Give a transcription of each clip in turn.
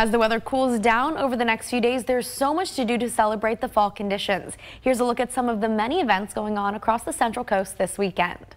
As the weather cools down over the next few days, there's so much to do to celebrate the fall conditions. Here's a look at some of the many events going on across the Central Coast this weekend.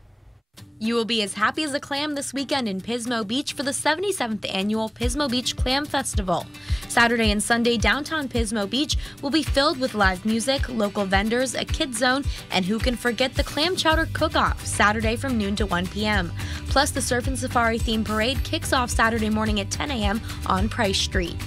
You will be as happy as a clam this weekend in Pismo Beach for the 77th annual Pismo Beach Clam Festival. Saturday and Sunday, downtown Pismo Beach will be filled with live music, local vendors, a kids zone, and who can forget the clam chowder cook-off Saturday from noon to 1 p.m. Plus, the Surf and Safari theme parade kicks off Saturday morning at 10 a.m. on Price Street.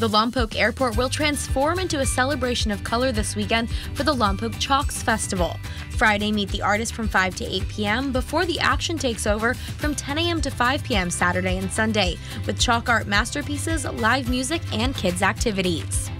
The Lompoc Airport will transform into a celebration of color this weekend for the Lompoc Chalks Festival. Friday, meet the artist from 5 to 8 p.m. before the action takes over from 10 a.m. to 5 p.m. Saturday and Sunday with chalk art masterpieces, live music, and kids' activities.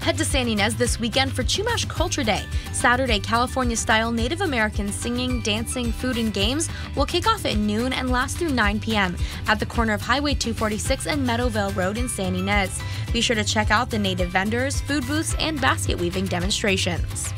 Head to San Ynez this weekend for Chumash Culture Day. Saturday, California style Native American singing, dancing, food, and games will kick off at noon and last through 9 p.m. at the corner of Highway 246 and Meadowvale Road in San Ynez. Be sure to check out the native vendors, food booths, and basket weaving demonstrations.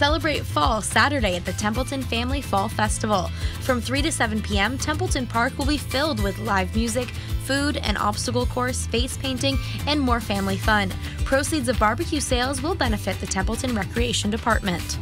Celebrate fall Saturday at the Templeton Family Fall Festival. From 3 to 7 p.m., Templeton Park will be filled with live music, food, an obstacle course, face painting, and more family fun. Proceeds of barbecue sales will benefit the Templeton Recreation Department.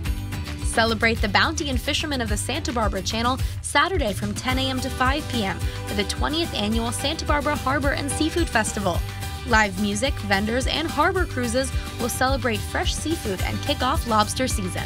Celebrate the bounty and fishermen of the Santa Barbara Channel Saturday from 10 a.m. to 5 p.m. for the 20th annual Santa Barbara Harbor and Seafood Festival. Live music, vendors, and harbor cruises will celebrate fresh seafood and kick off lobster season.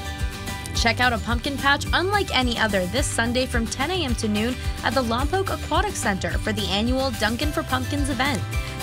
Check out a pumpkin patch unlike any other this Sunday from 10 a.m. to noon at the Lompoc Aquatic Center for the annual Duncan for Pumpkins event.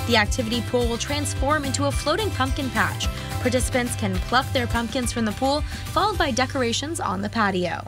The activity pool will transform into a floating pumpkin patch. Participants can pluck their pumpkins from the pool, followed by decorations on the patio.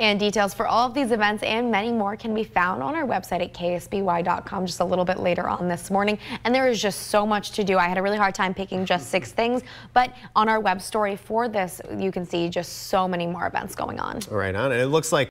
And details for all of these events and many more can be found on our website at ksby.com just a little bit later on this morning. And there is just so much to do. I had a really hard time picking just six things, but on our web story for this, you can see just so many more events going on. Right on. And it looks like